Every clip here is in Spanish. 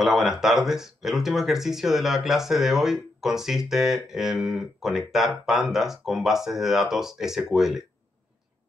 Hola, buenas tardes. El último ejercicio de la clase de hoy consiste en conectar pandas con bases de datos SQL.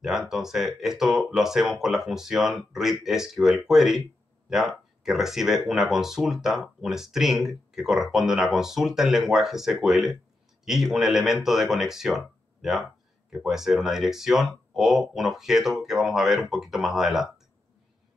¿Ya? Entonces, esto lo hacemos con la función readSQLQuery, ¿ya? que recibe una consulta, un string, que corresponde a una consulta en lenguaje SQL, y un elemento de conexión, ¿ya? que puede ser una dirección o un objeto que vamos a ver un poquito más adelante.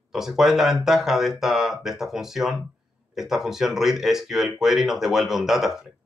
Entonces, ¿cuál es la ventaja de esta, de esta función? Esta función read SQL query nos devuelve un data frame.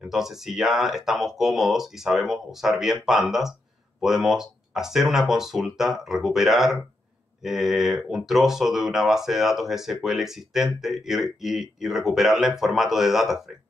Entonces, si ya estamos cómodos y sabemos usar bien pandas, podemos hacer una consulta, recuperar eh, un trozo de una base de datos SQL existente y, recuperarla en formato de data frame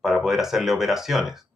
para poder hacerle operaciones.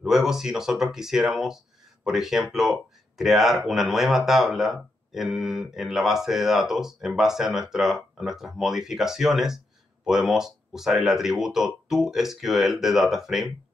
Luego, si nosotros quisiéramos, por ejemplo, crear una nueva tabla en, en la base de datos en base a, a nuestras modificaciones, podemos usar el atributo toSQL de DataFrame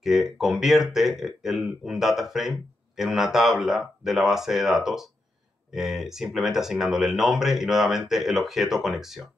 que convierte un DataFrame en una tabla de la base de datos, eh, simplemente asignándole el nombre y nuevamente el objeto conexión.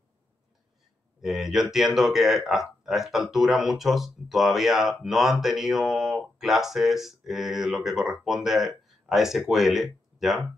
Eh, yo entiendo que a, esta altura muchos todavía no han tenido clases eh, lo que corresponde a SQL, ¿ya?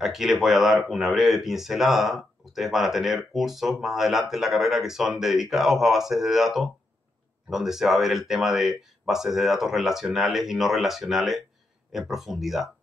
aquí les voy a dar una breve pincelada ustedes van a tener cursos más adelante en la carrera que son dedicados a bases de datos, donde se va a ver el tema de bases de datos relacionales y no relacionales en profundidad.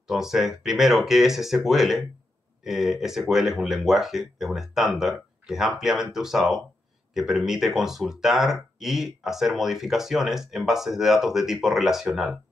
Entonces, primero, ¿qué es SQL? Eh, SQL es un lenguaje, es un estándar que es ampliamente usado, que permite consultar y hacer modificaciones en bases de datos de tipo relacional.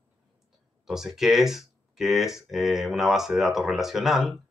Entonces, ¿qué es, qué es eh, una base de datos relacional?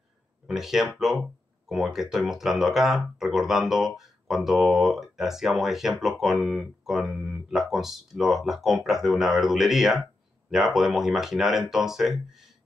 Un ejemplo, como el que estoy mostrando acá, recordando cuando hacíamos ejemplos con, con, las, las, compras de una verdulería, ya podemos imaginar entonces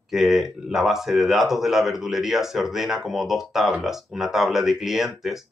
que la base de datos de la verdulería se ordena como dos tablas, una tabla de clientes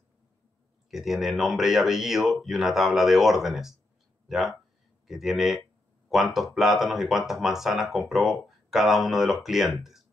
que tiene nombre y apellido y una tabla de órdenes, ya que tiene cuántos plátanos y cuántas manzanas compró cada uno de los clientes.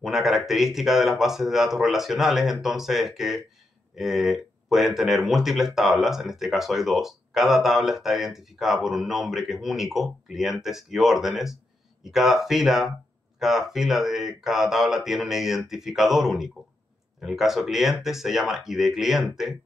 Una característica de las bases de datos relacionales, entonces, es que eh, pueden tener múltiples tablas, en este caso hay dos. Cada tabla está identificada por un nombre que es único, clientes y órdenes, y cada fila, cada fila de cada tabla tiene un identificador único. En el caso de clientes se llama ID cliente,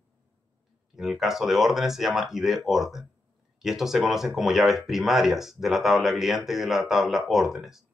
en el caso de órdenes se llama ID orden. Y estos se conocen como llaves primarias de la tabla cliente y de la tabla órdenes.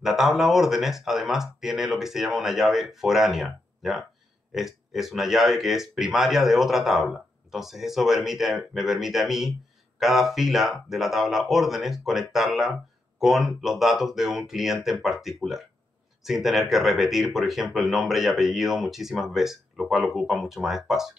La tabla órdenes, además, tiene lo que se llama una llave foránea, ¿ya? Es, es una llave que es primaria de otra tabla. Entonces, eso permite, me permite a mí, cada fila de la tabla órdenes, conectarla con los datos de un cliente en particular, sin tener que repetir, por ejemplo, el nombre y apellido muchísimas veces, lo cual ocupa mucho más espacio.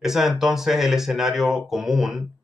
Ese es entonces el escenario común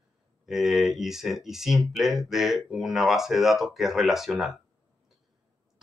eh, y, y simple de una base de datos que es relacional.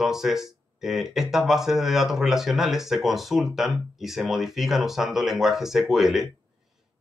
Entonces, eh, estas bases de datos relacionales se consultan y se modifican usando lenguaje SQL,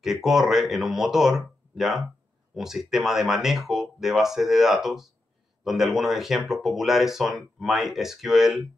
que corre en un motor, ¿ya? Un sistema de manejo de bases de datos, donde algunos ejemplos populares son MySQL,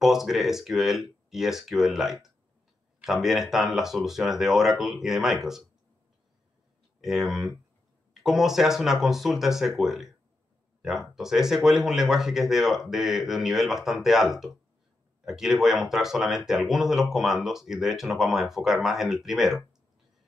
PostgreSQL y SQLite. También están las soluciones de Oracle y de Microsoft. Em, ¿Cómo se hace una consulta SQL? Entonces SQL es un lenguaje que es de, un nivel bastante alto. Aquí les voy a mostrar solamente algunos de los comandos y de hecho nos vamos a enfocar más en el primero.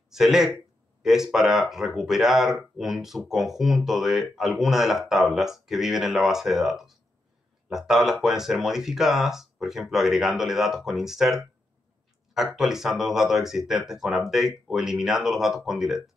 Select es para recuperar un subconjunto de alguna de las tablas que viven en la base de datos. Las tablas pueden ser modificadas, por ejemplo, agregándole datos con insert, actualizando los datos existentes con update o eliminando los datos con delete.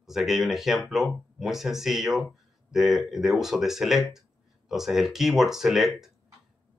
Entonces aquí hay un ejemplo muy sencillo de, uso de select. Entonces el keyword select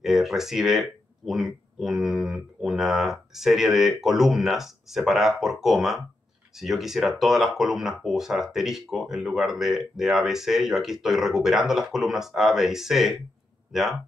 eh, recibe una serie de columnas separadas por coma. Si yo quisiera todas las columnas, puedo usar asterisco en lugar de, de A, B, C. Yo aquí estoy recuperando las columnas A, B y C, ¿ya?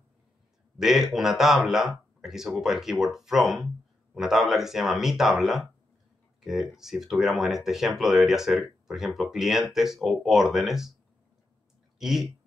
De una tabla, aquí se ocupa el keyword from, una tabla que se llama mi tabla, que si estuviéramos en este ejemplo debería ser, por ejemplo, clientes o órdenes y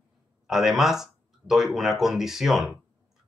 además doy una condición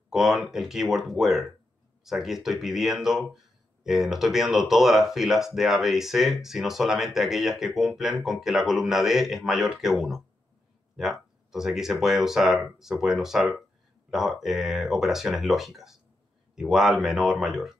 con el keyword where. O sea, aquí estoy pidiendo eh, no estoy pidiendo todas las filas de A, B y C, sino solamente aquellas que cumplen con que la columna D es mayor que 1. ¿ya? Entonces aquí se, usar, se pueden usar las eh, operaciones lógicas. Igual, menor, mayor.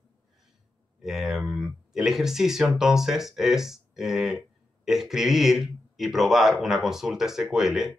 Em, el ejercicio entonces es eh, escribir y probar una consulta SQL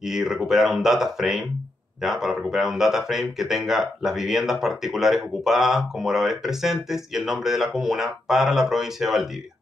y recuperar un data frame, ¿ya? para recuperar un data frame que tenga las viviendas particulares ocupadas como moradores presentes y el nombre de la comuna para la provincia de Valdivia.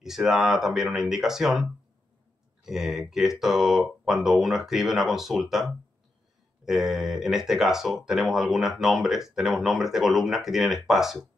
Y se da también una indicación eh, que esto, cuando uno escribe una consulta, eh, en este caso tenemos algunos nombres, tenemos nombres de columnas que tienen espacio,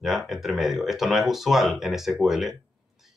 ¿ya? Entre medio. Esto no es usual en SQL,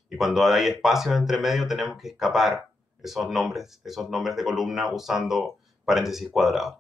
y cuando hay espacios entre medio tenemos que escapar esos nombres, esos nombres de columna usando paréntesis cuadrados.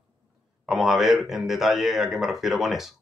Vamos a ver en detalle a qué me refiero con eso.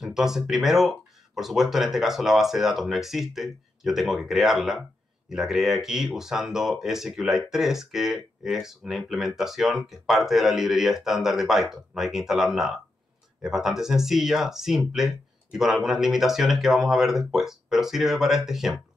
Entonces, primero, por supuesto, en este caso la base de datos no existe, yo tengo que crearla y la creé aquí usando SQLite 3, que es una implementación que es parte de la librería estándar de Python, no hay que instalar nada. Es bastante sencilla, simple y con algunas limitaciones que vamos a ver después, pero sirve para este ejemplo.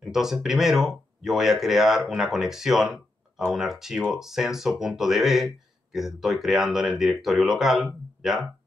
Entonces, primero yo voy a crear una conexión a un archivo censo.db que estoy creando en el directorio local, ¿ya?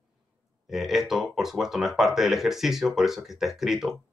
Eh, esto, por supuesto, no es parte del ejercicio, por eso es que está escrito.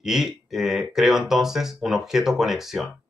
Y eh, creo entonces un objeto conexión.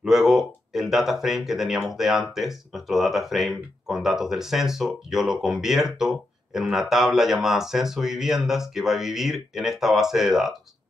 Luego, el data frame que teníamos de antes, nuestro data frame con datos del censo, yo lo convierto en una tabla llamada censo viviendas que va a vivir en esta base de datos.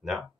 ¿ya?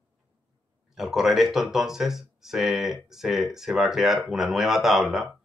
Al correr esto entonces se, va a crear una nueva tabla.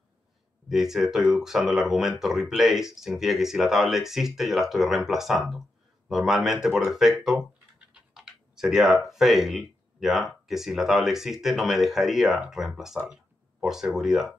Dice, estoy usando el argumento replace, significa que si la tabla existe yo la estoy reemplazando. Normalmente por defecto sería fail, ¿ya? Que si la tabla existe no me dejaría reemplazarla, por seguridad.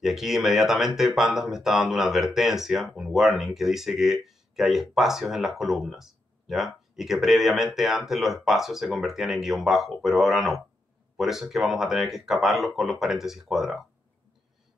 Y aquí inmediatamente Pandas me está dando una advertencia, un warning, que dice que, que hay espacios en las columnas, ¿ya? Y que previamente antes los espacios se convertían en guion bajo, pero ahora no. Por eso es que vamos a tener que escaparlos con los paréntesis cuadrados.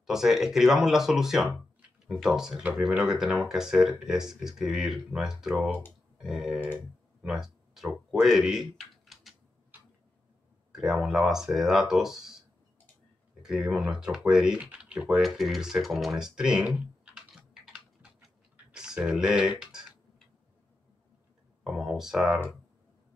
Entonces, escribamos la solución. Entonces, lo primero que tenemos que hacer es escribir nuestro, eh, nuestro query. Creamos la base de datos. Escribimos nuestro query, que puede escribirse como un string. Select Vamos a usar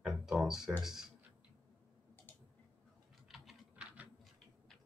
entonces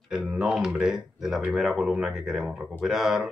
el nombre de la primera columna que queremos recuperar,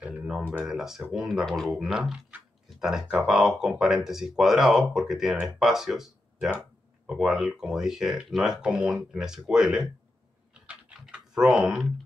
el nombre de la segunda columna, están escapados con paréntesis cuadrados porque tienen espacios, ¿ya? Lo cual, como dije, no es común en SQL. From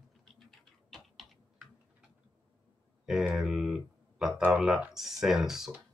la tabla censo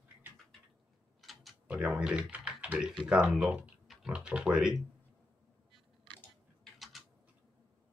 podríamos ir verificando nuestro query.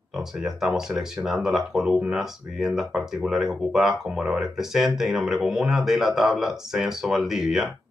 Entonces ya estamos seleccionando las columnas viviendas particulares ocupadas con moradores presentes y nombre comuna de la tabla Censo Valdivia.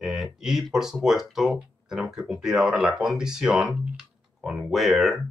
Eh, y por supuesto tenemos que cumplir ahora la condición con where.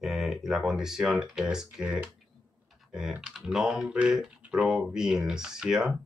Eh, y la condición es que eh, nombre provincia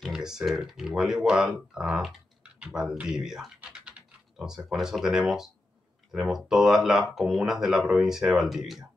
tiene que ser igual igual a Valdivia. Entonces con eso tenemos, tenemos todas las comunas de la provincia de Valdivia.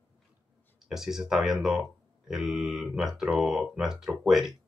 Y así se está viendo el, nuestro, nuestro query.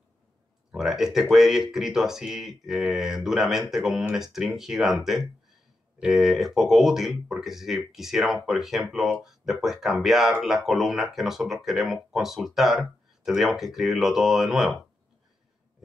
Ahora, este query escrito así eh, duramente como un string gigante eh, es poco útil porque si quisiéramos, por ejemplo, después cambiar las columnas que nosotros queremos consultar, tendríamos que escribirlo todo de nuevo.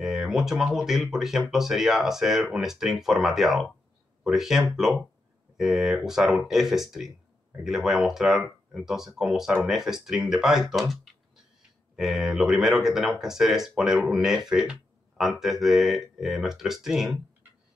Eh, mucho más útil, por ejemplo, sería hacer un string formateado. Por ejemplo, eh, usar un f-string. Aquí les voy a mostrar entonces cómo usar un f-string de Python. Eh, lo primero que tenemos que hacer es poner un f antes de nuestro string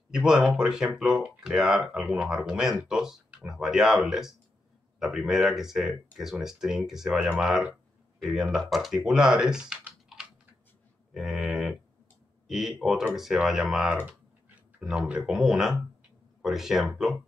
y podemos, por ejemplo, crear algunos argumentos, unas variables. La primera que, se, que es un string que se va a llamar viviendas particulares y otro que se va a llamar nombre comuna, por ejemplo.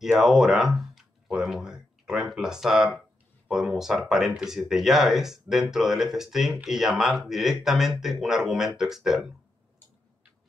Y ahora podemos reemplazar podemos usar paréntesis de llaves dentro del fstring y llamar directamente un argumento externo.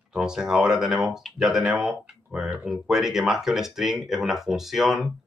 Entonces ahora tenemos, ya tenemos eh, un query que más que un string es una función,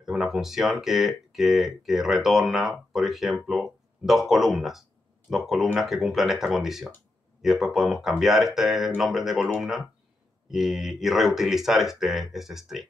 es una función que, que, retorna, por ejemplo, dos columnas, dos columnas que cumplan esta condición. Y después podemos cambiar este nombre de columna y, reutilizar este, este string.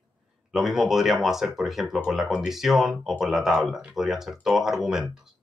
Lo mismo podríamos hacer, por ejemplo, con la condición o con la tabla. Podrían ser todos argumentos.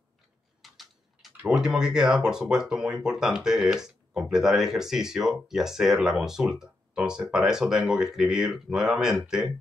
Lo último que queda, por supuesto, muy importante, es completar el ejercicio y hacer la consulta. Entonces, para eso tengo que escribir nuevamente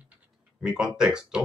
mi contexto.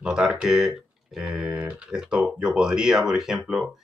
Notar que eh, esto yo podría, por ejemplo,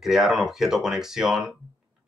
crear un objeto conexión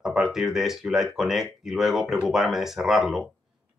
a partir de SQLite Connect y luego preocuparme de cerrarlo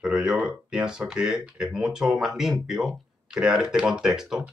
pero yo pienso que es mucho más limpio crear este contexto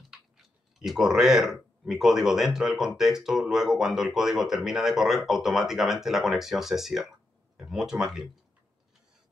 y correr mi código dentro del contexto, luego cuando el código termina de correr, automáticamente la conexión se cierra. Es mucho más limpio.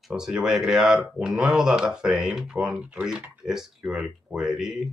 Entonces yo voy a crear un nuevo data frame con read SQL query,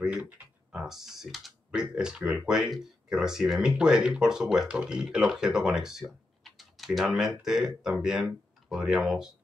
read, así, ah, read SQL query, que recibe mi query, por supuesto, y el objeto conexión. Finalmente, también podríamos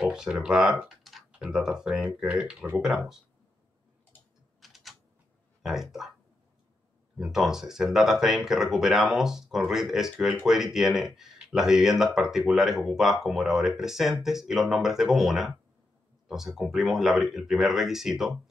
observar el data frame que recuperamos. Ahí está. Entonces, el data frame que recuperamos con read SQL query tiene las viviendas particulares ocupadas como moradores presentes y los nombres de comuna. Entonces cumplimos el primer requisito.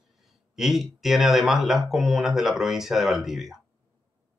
Y tiene además las comunas de la provincia de Valdivia.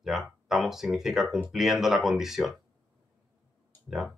¿Ya? Estamos, significa cumpliendo la condición. ¿Ya?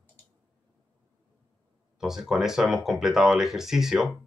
Entonces con eso hemos completado el ejercicio.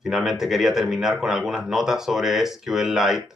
Finalmente quería terminar con algunas notas sobre SQLite,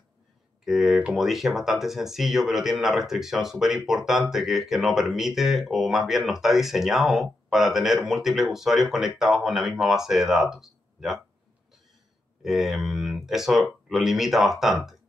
que como dije es bastante sencillo, pero tiene una restricción súper importante que es que no permite o más bien no está diseñado para tener múltiples usuarios conectados a una misma base de datos. ¿ya? Em, eso lo limita bastante.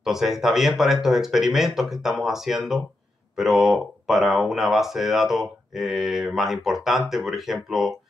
Entonces está bien para estos experimentos que estamos haciendo, pero para una base de datos eh, más importante, por ejemplo,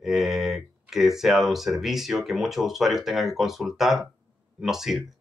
eh, que sea de un servicio que muchos usuarios tengan que consultar, no sirve.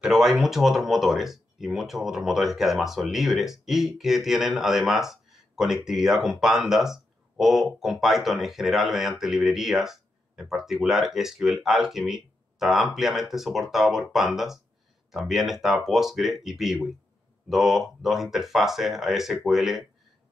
Pero hay muchos otros motores y muchos otros motores que además son libres y que tienen además conectividad con pandas o con Python en general mediante librerías, en particular SQL Alchemy está ampliamente soportado por pandas, también está Postgre y Piwi, dos, dos interfaces a SQL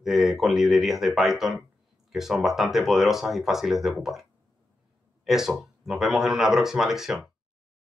eh, con librerías de Python que son bastante poderosas y fáciles de ocupar. Eso, nos vemos en una próxima lección.